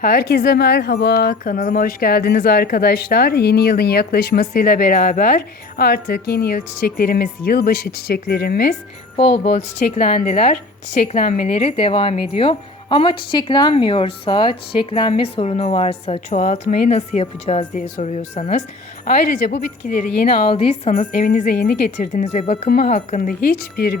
Herkese merhaba, kanalıma hoş geldiniz arkadaşlar. Yeni yılın yaklaşmasıyla beraber artık yeni yıl çiçeklerimiz, yılbaşı çiçeklerimiz bol bol çiçeklendiler. Çiçeklenmeleri devam ediyor. Ama çiçeklenmiyorsa, çiçeklenme sorunu varsa çoğaltmayı nasıl yapacağız diye soruyorsanız. Ayrıca bu bitkileri yeni aldıysanız, evinize yeni getirdiniz ve bakımı hakkında hiçbir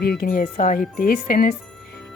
bilgiye sahip değilseniz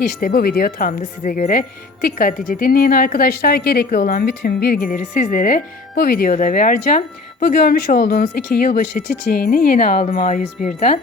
işte bu video tam da size göre. Dikkatlice dinleyin arkadaşlar. Gerekli olan bütün bilgileri sizlere bu videoda vereceğim. Bu görmüş olduğunuz iki yılbaşı çiçeğini yeni aldım A101'den.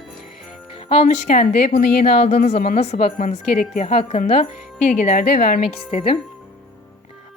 Almışken de bunu yeni aldığınız zaman nasıl bakmanız gerektiği hakkında bilgiler de vermek istedim.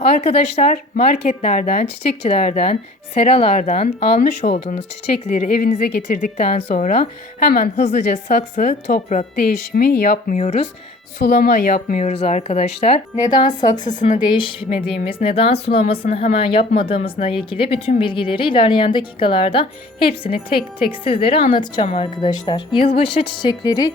Arkadaşlar marketlerden, çiçekçilerden, seralardan almış olduğunuz çiçekleri evinize getirdikten sonra hemen hızlıca saksı, toprak değişimi yapmıyoruz. Sulama yapmıyoruz arkadaşlar. Neden saksısını değişmediğimiz, neden sulamasını hemen yapmadığımızla ilgili bütün bilgileri ilerleyen dakikalarda hepsini tek tek sizlere anlatacağım arkadaşlar. Yılbaşı çiçekleri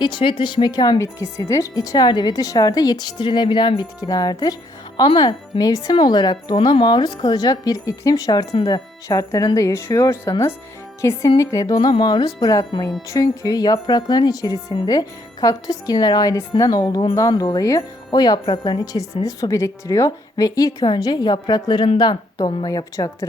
iç ve dış mekan bitkisidir. İçeride ve dışarıda yetiştirilebilen bitkilerdir. Ama mevsim olarak dona maruz kalacak bir iklim şartında şartlarında yaşıyorsanız kesinlikle dona maruz bırakmayın. Çünkü yaprakların içerisinde kaktüsgiller ailesinden olduğundan dolayı o yaprakların içerisinde su biriktiriyor ve ilk önce yapraklarından donma yapacaktır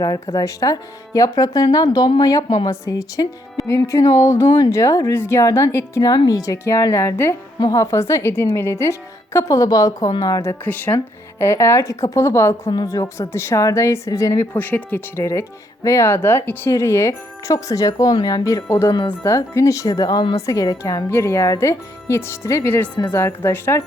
arkadaşlar. Yapraklarından donma yapmaması için mümkün olduğunca rüzgardan etkilenmeyecek yerlerde muhafaza edilmelidir. Kapalı balkonlarda kışın eğer ki kapalı balkonunuz yoksa dışarıdaysa üzerine bir poşet geçirerek veya da içeriye çok sıcak olmayan bir odanızda gün ışığı da alması gereken bir yerde yetiştirebilirsiniz arkadaşlar.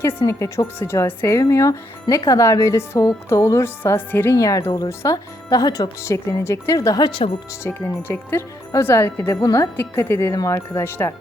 Kesinlikle çok sıcağı sevmiyor. Ne kadar böyle soğukta olursa, serin yerde olursa daha çok çiçeklenecektir, daha çabuk çiçeklenecektir. Özellikle de buna dikkat edelim arkadaşlar.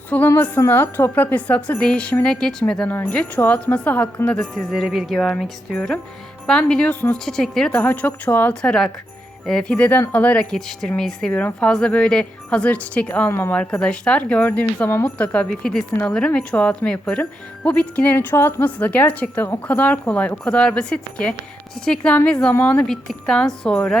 Sulamasına, toprak ve saksı değişimine geçmeden önce çoğaltması hakkında da sizlere bilgi vermek istiyorum. Ben biliyorsunuz çiçekleri daha çok çoğaltarak, e, fideden alarak yetiştirmeyi seviyorum. Fazla böyle hazır çiçek almam arkadaşlar. Gördüğüm zaman mutlaka bir fidesini alırım ve çoğaltma yaparım. Bu bitkilerin çoğaltması da gerçekten o kadar kolay, o kadar basit ki çiçeklenme zamanı bittikten sonra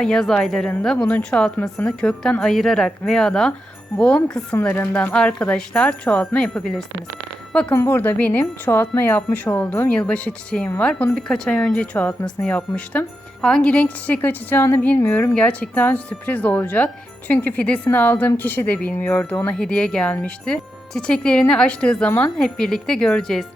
yaz aylarında bunun çoğaltmasını kökten ayırarak veya da boğum kısımlarından arkadaşlar çoğaltma yapabilirsiniz. Bakın burada benim çoğaltma yapmış olduğum yılbaşı çiçeğim var. Bunu birkaç ay önce çoğaltmasını yapmıştım. Hangi renk çiçek açacağını bilmiyorum. Gerçekten sürpriz olacak. Çünkü fidesini aldığım kişi de bilmiyordu. Ona hediye gelmişti. Çiçeklerini açtığı zaman hep birlikte göreceğiz.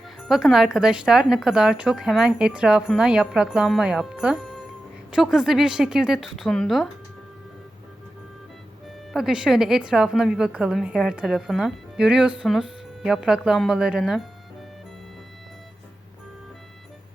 Bakın arkadaşlar ne kadar çok hemen etrafından yapraklanma yaptı. Çok hızlı bir şekilde tutundu. Bakın şöyle etrafına bir bakalım her tarafına. Görüyorsunuz yapraklanmalarını.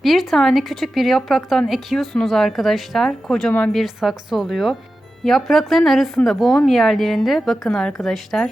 Bir tane küçük bir yapraktan ekiyorsunuz arkadaşlar. Kocaman bir saksı oluyor. Yaprakların arasında boğum yerlerinde bakın arkadaşlar.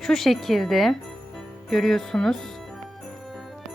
Şu şekilde görüyorsunuz.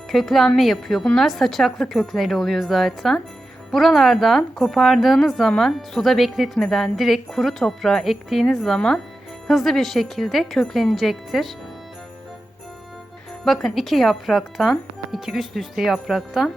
Köklenme yapıyor. Bunlar saçaklı kökleri oluyor zaten. Buralardan kopardığınız zaman suda bekletmeden direkt kuru toprağa ektiğiniz zaman hızlı bir şekilde köklenecektir. Bakın iki yapraktan, iki üst üste yapraktan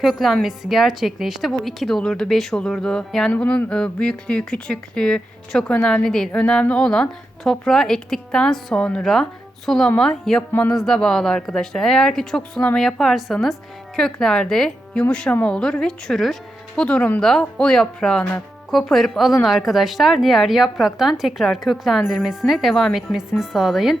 köklenmesi gerçekleşti. Bu iki de olurdu, beş olurdu. Yani bunun e, büyüklüğü, küçüklüğü çok önemli değil. Önemli olan toprağa ektikten sonra sulama yapmanızda bağlı arkadaşlar. Eğer ki çok sulama yaparsanız köklerde yumuşama olur ve çürür. Bu durumda o yaprağını koparıp alın arkadaşlar. Diğer yapraktan tekrar köklendirmesine devam etmesini sağlayın.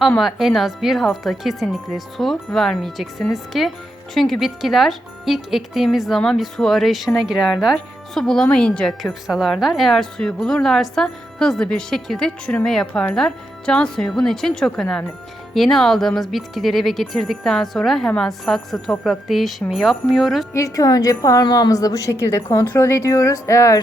Ama en az bir hafta kesinlikle su vermeyeceksiniz ki. Çünkü bitkiler ilk ektiğimiz zaman bir su arayışına girerler. Su bulamayınca kök salarlar. Eğer suyu bulurlarsa hızlı bir şekilde çürüme yaparlar. Can suyu bunun için çok önemli. Yeni aldığımız bitkileri eve getirdikten sonra hemen saksı toprak değişimi yapmıyoruz. İlk önce parmağımızla bu şekilde kontrol ediyoruz. Eğer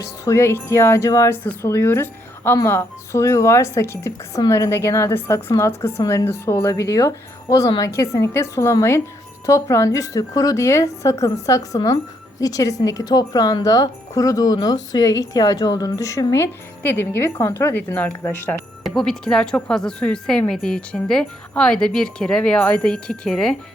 suya ihtiyacı varsa suluyoruz. Ama suyu varsa ki dip kısımlarında genelde saksının alt kısımlarında su olabiliyor. O zaman kesinlikle sulamayın. Toprağın üstü kuru diye sakın saksının içerisindeki toprağında kuruduğunu, suya ihtiyacı olduğunu düşünmeyin. Dediğim gibi kontrol edin arkadaşlar. Bu bitkiler çok fazla suyu sevmediği için de ayda bir kere veya ayda iki kere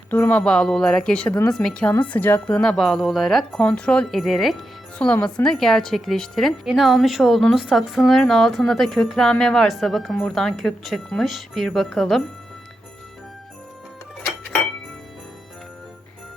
duruma bağlı olarak yaşadığınız mekanın sıcaklığına bağlı olarak kontrol ederek sulamasını gerçekleştirin. Yeni almış olduğunuz saksıların altında da köklenme varsa bakın buradan kök çıkmış bir bakalım.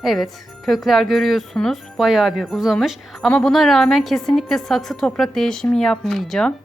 Evet kökler görüyorsunuz bayağı bir uzamış ama buna rağmen kesinlikle saksı toprak değişimi yapmayacağım.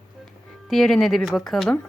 Diğerine de bir bakalım.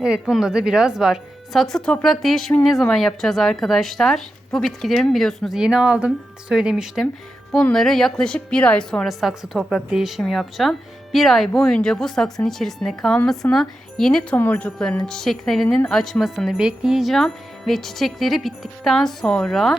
Evet bunda da biraz var. Saksı toprak değişimini ne zaman yapacağız arkadaşlar? Bu bitkilerimi biliyorsunuz yeni aldım söylemiştim. Bunları yaklaşık bir ay sonra saksı toprak değişimi yapacağım. Bir ay boyunca bu saksının içerisinde kalmasına yeni tomurcuklarının çiçeklerinin açmasını bekleyeceğim. Ve çiçekleri bittikten sonra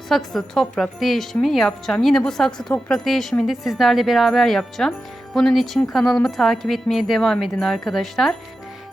saksı toprak değişimi yapacağım. Yine bu saksı toprak değişimini de sizlerle beraber yapacağım. Bunun için kanalımı takip etmeye devam edin arkadaşlar.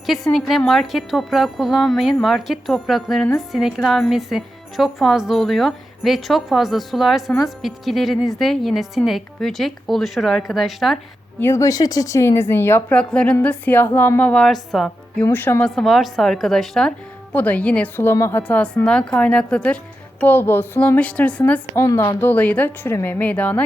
Kesinlikle market toprağı kullanmayın. Market topraklarınız sineklenmesi çok fazla oluyor ve çok fazla sularsanız bitkilerinizde yine sinek, böcek oluşur arkadaşlar. Yılbaşı çiçeğinizin yapraklarında siyahlanma varsa, yumuşaması varsa arkadaşlar bu da yine sulama hatasından kaynaklıdır. Bol bol sulamıştırsınız. Ondan dolayı da çürüme meydana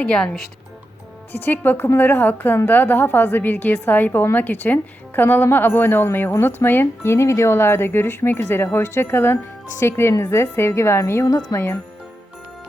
gelmiştir. Çiçek bakımları hakkında daha fazla bilgiye sahip olmak için kanalıma abone olmayı unutmayın. Yeni videolarda görüşmek üzere. Hoşçakalın. Çiçeklerinize sevgi vermeyi unutmayın.